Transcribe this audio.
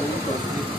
いいと思う。